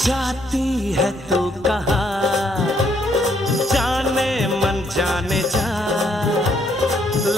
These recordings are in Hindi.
जाती है तो कहा, जाने मन जाने जा।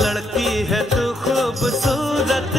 लड़की है तो खूबसूरत,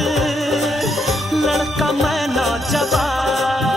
लड़का मैं नौजवान,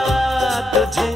तुझे